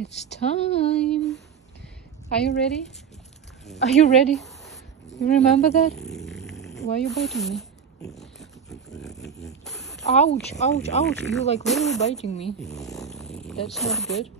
It's time. Are you ready? Are you ready? You remember that? Why are you biting me? Ouch, ouch, ouch. You're like really biting me. That's not good.